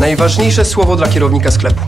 Najważniejsze słowo dla kierownika sklepu.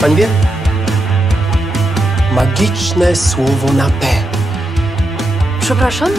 Pani wie? Magiczne słowo na P. Przepraszam?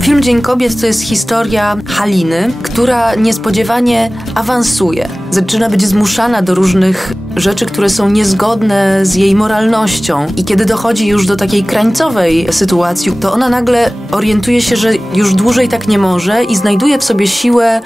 Film Dzień Kobiet to jest historia Haliny, która niespodziewanie awansuje. Zaczyna być zmuszana do różnych rzeczy, które są niezgodne z jej moralnością. I kiedy dochodzi już do takiej krańcowej sytuacji, to ona nagle orientuje się, że już dłużej tak nie może i znajduje w sobie siłę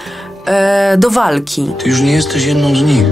e, do walki. Ty już nie jesteś jedną z nich.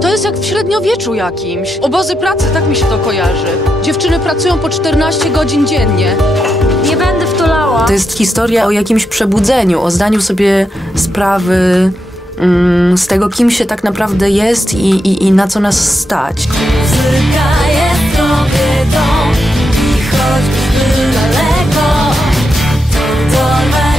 To jest jak w średniowieczu jakimś. Obozy pracy, tak mi się to kojarzy. Dziewczyny pracują po 14 godzin dziennie. Nie będę wtulała. To jest historia o jakimś przebudzeniu, o zdaniu sobie sprawy mm, z tego, kim się tak naprawdę jest i, i, i na co nas stać. Muzyka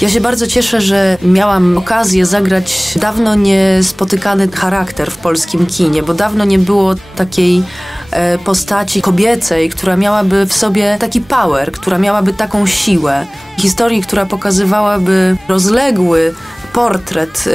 Ja się bardzo cieszę, że miałam okazję zagrać dawno niespotykany charakter w polskim kinie, bo dawno nie było takiej e, postaci kobiecej, która miałaby w sobie taki power, która miałaby taką siłę. Historii, która pokazywałaby rozległy portret e,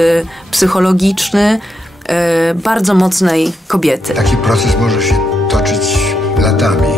psychologiczny e, bardzo mocnej kobiety. Taki proces może się toczyć latami.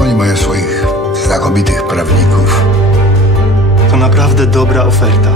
Oni mają swoich znakomitych prawników. To naprawdę dobra oferta.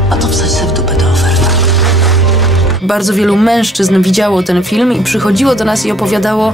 Bardzo wielu mężczyzn widziało ten film i przychodziło do nas i opowiadało,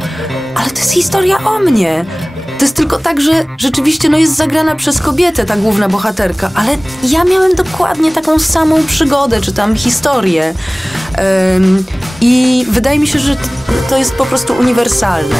ale to jest historia o mnie. To jest tylko tak, że rzeczywiście no, jest zagrana przez kobietę ta główna bohaterka, ale ja miałem dokładnie taką samą przygodę, czy tam historię. Ym, I wydaje mi się, że to jest po prostu uniwersalne.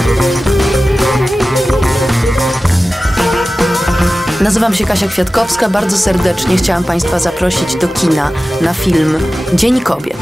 Nazywam się Kasia Kwiatkowska, bardzo serdecznie chciałam Państwa zaprosić do kina na film Dzień Kobiet.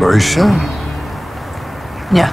Boisz się? Nie.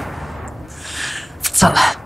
Wcale.